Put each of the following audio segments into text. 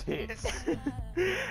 hey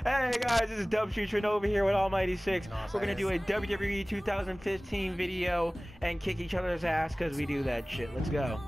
guys, this is Dub Street over here with Almighty Sixx. No, We're gonna do a WWE 2015 video and kick each other's ass because we do that shit. Let's go.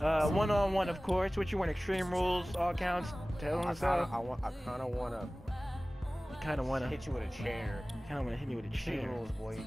Uh, one on one, of course. What you want? Extreme rules, all counts. Tell I us kinda. I want, I kind of wanna You kind of wanna, hit you with a chair. kind of wanna hit me with a Street chair. rules, boy.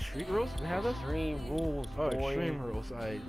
Street rules? We have those? Extreme rules, Oh, boy. extreme rules. Alright.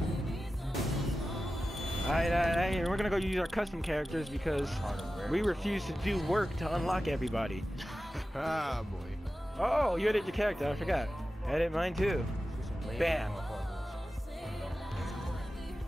Alright, alright, alright. We're gonna go use our custom characters because Hard to wear. we refuse to do work to unlock everybody. ah, boy. Oh, you edit your character. I forgot. Edit mine too. See some lazy Bam.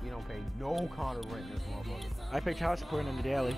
We don't pay no kind of rent in this motherfucker. I pay child support on the daily.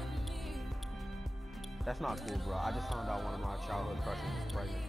That's not cool, bro. I just found out one of my childhood crushes was pregnant.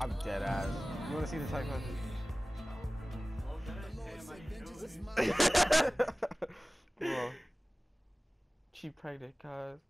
I'm dead ass. You wanna see the text message? Bro. She pregnant, cuz.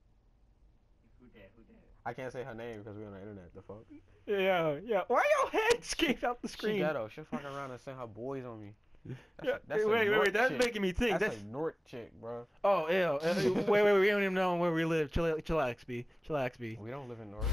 I can't say her name because we're on the internet. The fuck? Yeah, yeah. Why your head escaped out the She screen? ghetto. She'll fuck around and send her boys on me. That's Yeah, a, that's wait, wait, wait. That's chick. making me think. That's, That's, a Nort chick, bro. oh, ew. Wait, wait, wait. We don't even know where we live. Chill, chillax, B. Chillax, B. We don't live in Nort.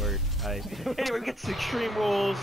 Word. Alright. anyway, we get to extreme rules.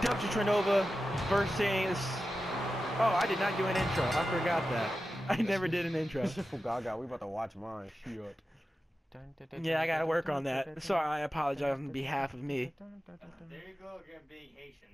Dubs TraNova versus. Oh, I did not do an intro. I forgot that. I never did an intro. Gaga, we about to watch mine. Shit. Yeah, I gotta work on that. Sorry, I apologize on behalf of me. There you go again, being Haitian.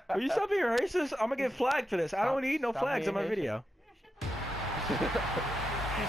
Are you stop being racist? I'm gonna get flagged for this. I don't need no stop flags on my Haitian. video. She's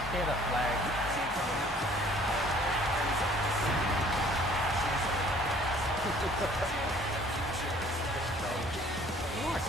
scared of flags.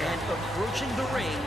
And approaching the ring,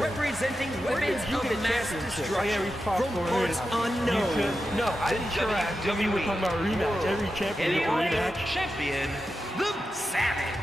representing weapons of get mass championship. Oh, yeah, we destruction from parts unknown. You could- no, I didn't trash. I mean, we're talking about a rematch. Every champion gets a rematch. champion, the Savage.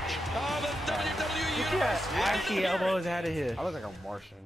Get your ashy elbows out of here. I look like a Martian.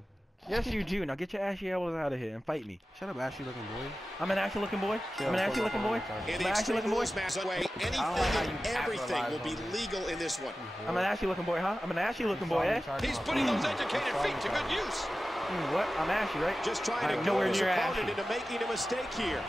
Yes, you do. Now get your ashy elbows out of here and fight me. Shut up, ashy looking boy. I'm an ashy looking boy. I'm an ashy looking boy. I'm an ashy Extreme looking boy. Rules match way, anything I don't like and everything will be legal in this one. I'm an ashy looking boy, huh? I'm an ashy looking boy, eh? He's putting those educated feet to good use. Hmm, what? I'm ashy, right? Just trying I'm to nowhere go his near opponent ashy. into making a mistake here.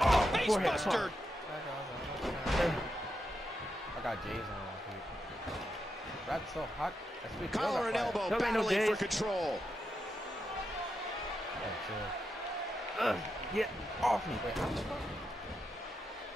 Oh, Face forehead, buster. I got J's on my feet. That's so hot. That's sweet. Collar and elbow Don't no for control. Oh, chill. Ugh, get off me. Wait, how the fuck?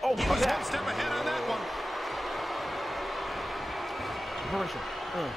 Oh, He was one step ahead on that one. Reversal. Uh.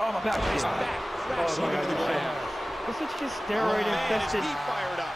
Oh, my back. Oh, back. my Crashing God, into the you're ground. This is just Oh, steroid is infested. he fired up.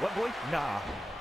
What, boy? Nah.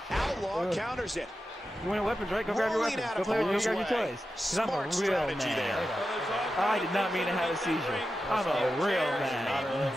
Outlaw Ugh. counters it. You want your weapons, right? Go grab your weapons. Go play go grab your toys. Cause I'm a real man. there. I did not mean to have a seizure. I'm a real man.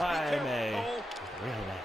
I'm a real man.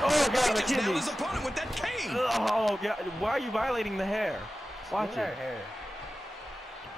Oh, God, my kidneys. opponent with that cane. Oh, God. Why are you violating the hair? Watch Look it. hair.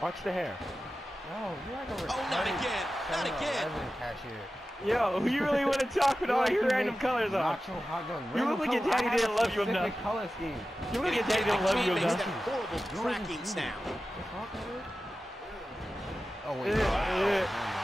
Watch the hair. Yo, you're like a Oh, not retarded again. Not 7-Eleven again. cashier. Yo, you really want to talk with all your random colors on? Nacho hot dog. You look like your daddy didn't love you specific enough. color scheme. You look like your daddy didn't love you enough. that horrible cracking sound. The fuck, nigga? Oh wait.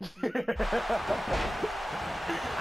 Yeah, yeah.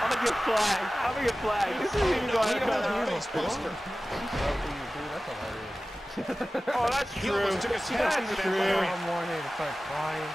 I'm gonna get flagged. I'm gonna get flagged. This isn't even going He to come buster. Oh, that's true. a That's true. One morning start crying.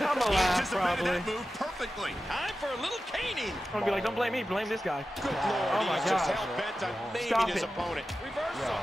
I'm gonna laugh probably. move perfectly. Time for a little caning. I'm gonna be like, don't blame me, blame this guy. Good lord, Oh my he's just gosh. hell bent on maiming Stop his opponent. Reversal.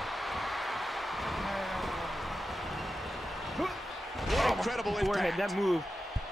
Oh, Incredible Forehead, impact. that move.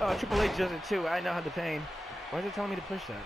Uh, Triple H does it too. I know how the pain. Why is it telling me to push that?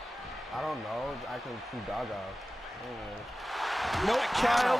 I don't know. I can see Gaga. Anyway. Nope, child.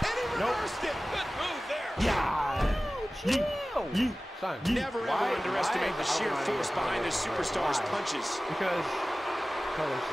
And he Nope. it. Good move there. Yeah. You, you, Son, Never ever why- underestimate why the sheer force behind this superstar's why? punches. because colors.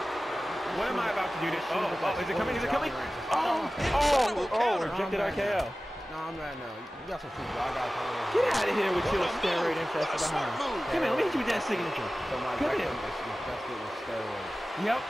What am I about to do? This? Oh, oh, is it coming? Is it coming? Oh, oh, oh, rejected RKO. No, I'm not now. You got some free Gaga coming in. Get out of here with your steroid infested What a smart behind. Come here, let me hit you with that signature. So Come here. is infested with steroids. Yep.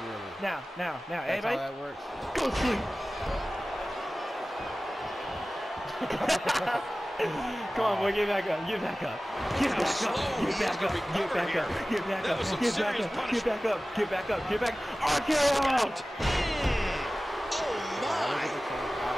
Really. Now, now, now, That's how everybody, that works. go sleep. Come on, boy, get back up, get back up. Get back up, get back up, get back up, get back up, some get back up, get back up, get back up, get back. up, RKO! Oh my!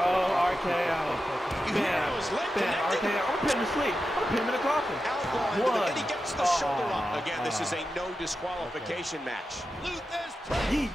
Oh, RKO. Bam, had his leg bam. RKO. I'm gonna pin him to sleep. I'm gonna pin him in a coffin. Elbow into the- One. and he gets the shoulder up. Ah. Again, this is a no disqualification match. Luthez Yeet.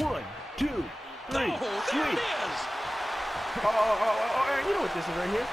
One, two, three, Oh, there it is! Oh, oh, oh, oh, oh, Aaron, you know what this is right here.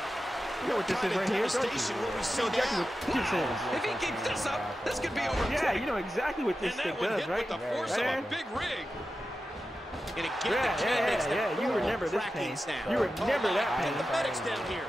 You know what this is right here, don't you? devastation You what we see know exactly what. If he keeps this up, this could be over Yeah, quick. you know exactly what this thing does, right? with the force Right, of a big rig. And again, Yeah, the kid yeah, makes yeah, the yeah. You remember this cracking pain. sound. You remember that Get pain. the medics down here.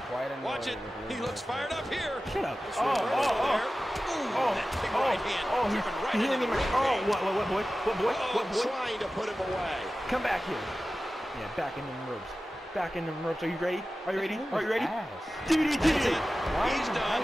Watch it. He looks fired up here. Shut up. This Oh, one oh, right over oh. Ooh, Oh, that big oh, right hand oh, he, right he into the him. Oh, what, what, what, boy? What, boy? Oh, What, boy? Trying to put him away. Come back here. Yeah, back in them ropes. Back in them ropes. Are you ready? Are you ready? Are you ready? DDT! He's done.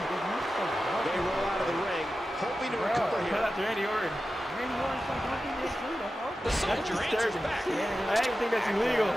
They roll out of the ring, hoping to recover Shout here. out to Randy Orton. The soldier answers Disturbing. back. I don't think that's illegal.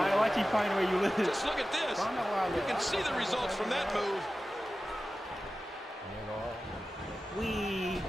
I like you find where you live. Just look at this. You can see the results from that move. We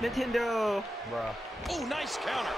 Nintendo. Bruh. Oh, nice counter.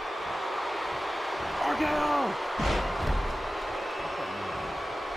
RKO.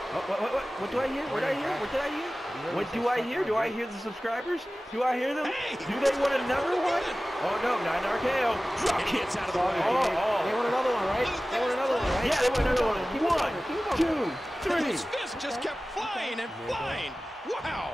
Oh, what, what, what, what do I hear? What do I hear? What did I hear? What do I hear? Do I hear the subscribers? Do I hear them? Do they want another one? Oh no, not an RKO. Drop And he kick. gets out of the way. Oh, oh. They oh. want another one, right? They want another one, right? Yeah, they want another one. One, two, three. His fist just kept flying and flying. Wow.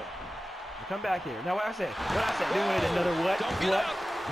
Come back here. Now what I said? What I said? They wanted another what? What?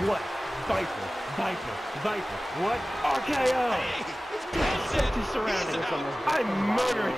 What? Viper. Viper. Viper. What? RKO. Hey, that's it. Empty. He's out. I murdered.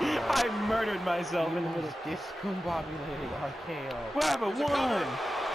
I murdered myself in the middle. Discombobulated RKO. What happened? One,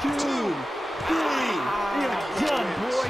two, three. You're ah, done, boy.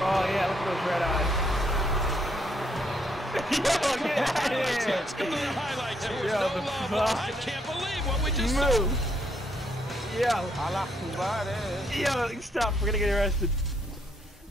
Oh yeah, look at those red eyes. Yo, get out of here. Let's go to the highlights. There was Yeah, no the love. fuck? I can't believe what we just saw. Move. Yo. I like somebody. Yo, stop. We're gonna get arrested.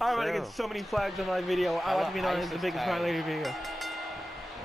I'm gonna get so many flags on my video. I like to be known as the biggest violator video.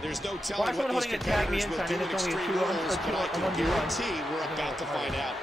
There's no Why telling is what someone these holding tag me competitors will inside do in it's only extreme two on- rules, but I can one v one? guarantee we're about to find out.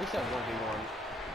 We said 1v1.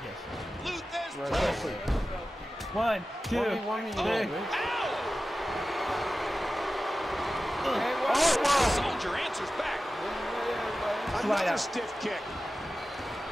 Yes. Luthez Right, Toad. right. One, two, 1v1 me, Oh, three. man. ow! Oh, wow. Soldier answers back. Slide Another out. stiff kick.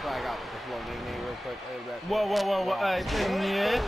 Flag out with the flow game name real quick. Whoa, whoa, whoa, whoa. Wow. Yeah.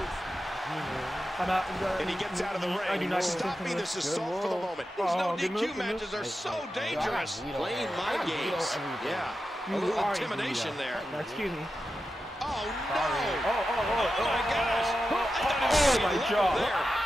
I'm out. And he gets out of the I do ring, not stopping consent this assault for the moment. These Oh, no good move, DQ matches are so dangerous. Playing mind games. Yeah. A little intimidation there. Excuse me. Oh, Oh, no. oh, oh, Oh, oh my oh, oh, gosh! I thought it Oh, my level jaw.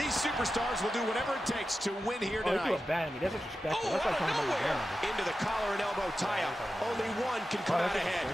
There. These superstars will do whatever it takes to win here Oh, you tonight. feel bad at me. That's disrespectful. Oh, That's like out of talking nowhere. grandmother. Into the collar and elbow tie-up. Oh, Only one can Oh, come that's out ahead.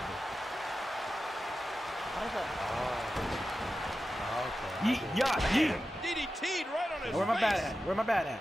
Yeet, oh, yacht, yeet. DDT'd right on his Where am I bad at? Where am I bad at?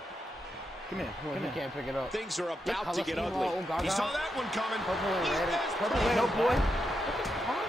Come here, Well, come he here. can't pick it up. Things are about to get ugly. scheme, oh, He saw that one coming. Purple and red. Luthez Purple Toad. and No, red. boy.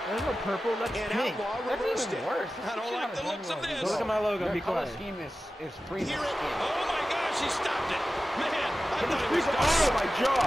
There's no purple. That's And pink. Outlaw That's even it. worse. I don't like the looks of this. Go look at my logo. Their Be color quiet. scheme is is freezing Hear it. Oh my gosh, he stopped it. Man, I thought he was done. Oh, my jaw.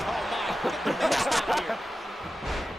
Oh my, look at the basement here.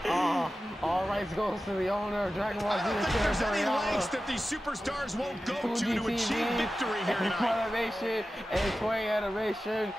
Ah, all rights goes to the owner of Dragon Ball I Z don't think there's any Territorial. lengths that these superstars won't go Fuji to to achieve victory here and tonight. Motivation and Toei Animation.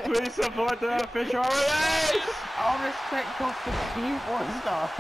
Please support the official release. All respect goes to Team One Star.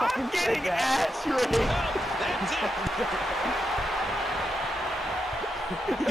I'm getting ass raped. Well, that's it.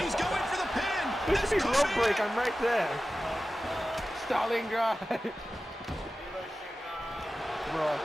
He's going for the pin. This This is could rope break. I'm right there. Stalingrad. Bro.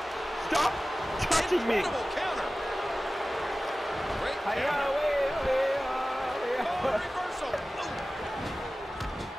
Stop touching me. Incredible counter. Great Hi-ya, counter. way, Oh, way, reversal. Ooh.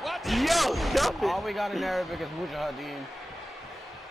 What? way. Yo, stop All we got in Arabic is Mujahideen.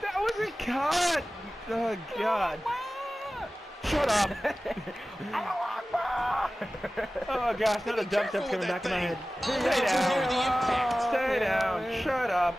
That wasn't cut. Oh, God. Shut up. oh, gosh. Now the Be careful coming that back in my head. Stay did you hear the down. Stay down. Shut up.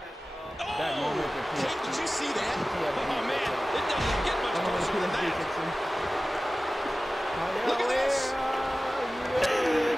That Oh, moment that Kate, did you see that? oh man, it doesn't get much closer than that. Look at this.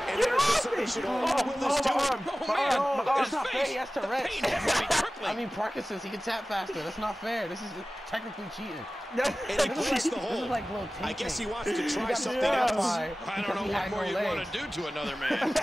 And there's the submission. Oh, will this do it? Oh, man. Oh, Look oh, at his not fair. face. He has to rest. Pain has to be crippling. I mean, Parkinson's. He can tap faster. That's not fair. This is technically cheating. And he This like, the this hole. is like little I guess he wants to try something else. I don't know what more you'd want to do to another man.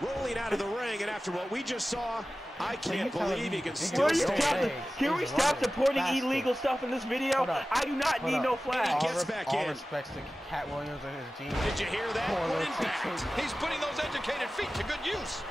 Rolling out of the ring, and after what we just saw, I can't believe he can still Will you Those stand. the, can we stop supporting faster. illegal stuff in this video? I do not Hold need up. no He gets all, back all in. respects to Katt Williams and his team. Did you hear that? Poor What impact. taping. He's putting those educated feet to good use.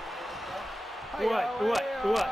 What? What? What?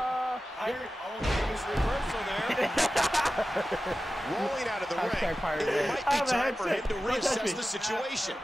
I heard all things reversal there. Rolling out of the Hashtag ring. Pirate It Bay. might be time for him to Don't touch me. reassess the situation.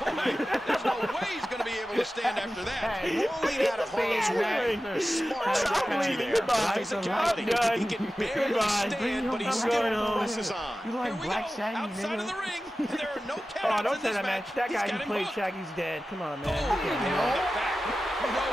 Oh, man. There's no way he's going to be able to stand after that. Rolling out of harm's way. Smart strategy there. Goodbye. Physicality. He can barely Goodbye. stand, but he still presses on. You Here we Black go, Shaggy, outside of the ring, there are no Oh, don't in say that, man. That guy who played booked. Shaggy's dead. Come on, man. Oh, in that. the back.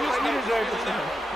You You deserve this.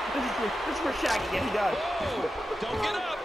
This is for, Shaggy. Yes, he does. Oh, don't get up.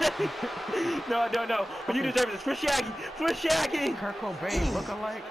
No, no, no. But you deserve this. For Shaggy. For Shaggy. Kurt Cobain look alike.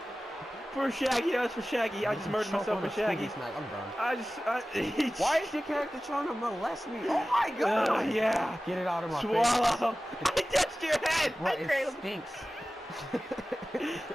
For Shaggy. That was for Shaggy. I just murdered myself on for Shaggy. I'm done. I just. I, Why is your character trying to molest me? Oh my oh, god! Oh, yeah. Get it out of my face. Swallow. I touched your head. What? I It cradled- stinks.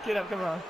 Get up. Come on.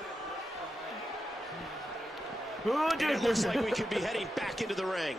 Who And did it looks like we could be heading back into the ring.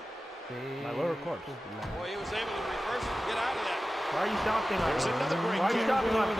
My lower corpse. Boy, he was able to reverse it and get out of that. Why are you stomping on There's me? another great Why are you kick. stomping on me?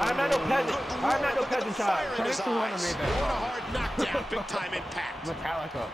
I'm not no peasant. I'm not no look at the peasant child. fire in his Curtis the one that eyes. made that What a hard knockdown. Big time impact. Metallica.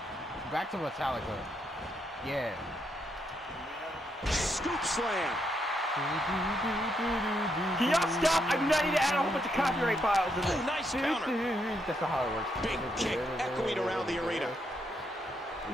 Back to Metallica. Yeah. Scoop slam. Can y'all stop? I do not need to add a whole bunch of copyright files in Oh, this. nice counter. That's not how it works. Big kick echoing around the arena.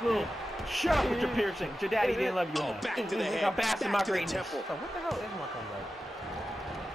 Little, shut up with your mm-hmm. piercings. Your daddy didn't love you Oh, enough. back to the Now head. bastard my Back to the temple. So what the hell is my comeback?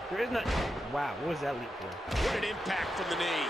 There is not. Wow, what was that leap for? What an impact from the knee.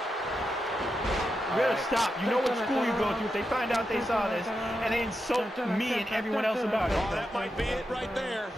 You better stop. You know what school you go to. If they find out they saw this and they insult me and everyone else about Oh, it. that might be it right there.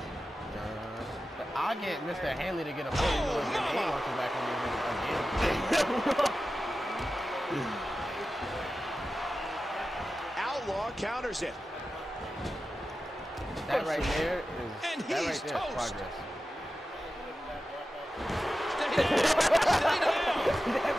I'll get Mr. Hanley to get a Oh, $40 counters it. That right there is And that he's right there is toast. progress. Stay down. Stay.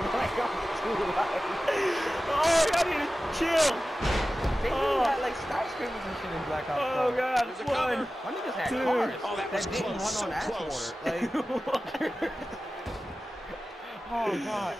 Oh, I need to chill. They Oh. had like skyscrapers and shit in Black Ops. Oh, God. There's a One. cover. My niggas had Dude. cars Oh, that that was didn't close, run so on ass close. water. Like, oh god.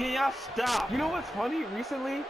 Can y'all stop? You know what's funny? Recently,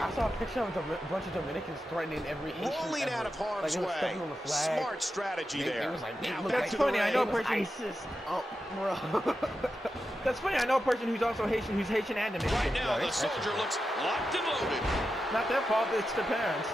I saw a picture of a bunch of Dominicans threatening every Haitian Rolling ever. out of harm's like, way. on the flag. Smart strategy They- they there. was like, Now That's to funny. I know a person. ISIS. Oh, bro. That's funny. I know a person who's also Haitian, who's Haitian and Dominican. Right now, the soldier looks locked and loaded. Not their fault. It's their parents.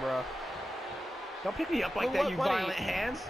bro. Don't pick me up like But that, what- you what violent hands.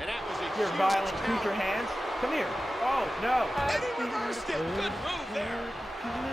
And that was a Your violent counter. creature hands. Come here. Oh no. And he reversed it. Good move there.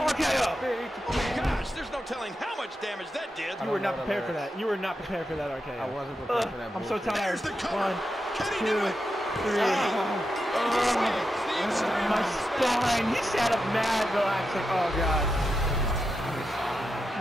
RKO. Oh my gosh, there's no telling how much damage that did. You were not prepared for that. You were not prepared for that RKO. I wasn't prepared Ugh, for that I'm so tired. There's the cover. One, Can he two, do it? three. Oh, the extreme My spine. He sat up mad, relaxing. Oh god.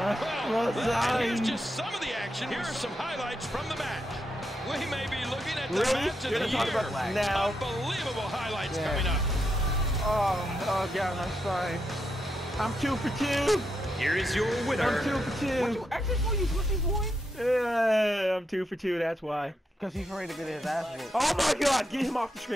My, Well, my and here's just some of the action. Here are some highlights from the match. We may be looking at the Really? match of You're the gonna year. about this now? Unbelievable highlights Yeah. coming up. Oh, oh god, my spine. I'm two for two. Here is your winner. I'm two for two. Actually, for you pussy boy. Yeah, I'm two for two. That's why. Because he's ready to get his ass whooped. Oh my god, get him off the screen.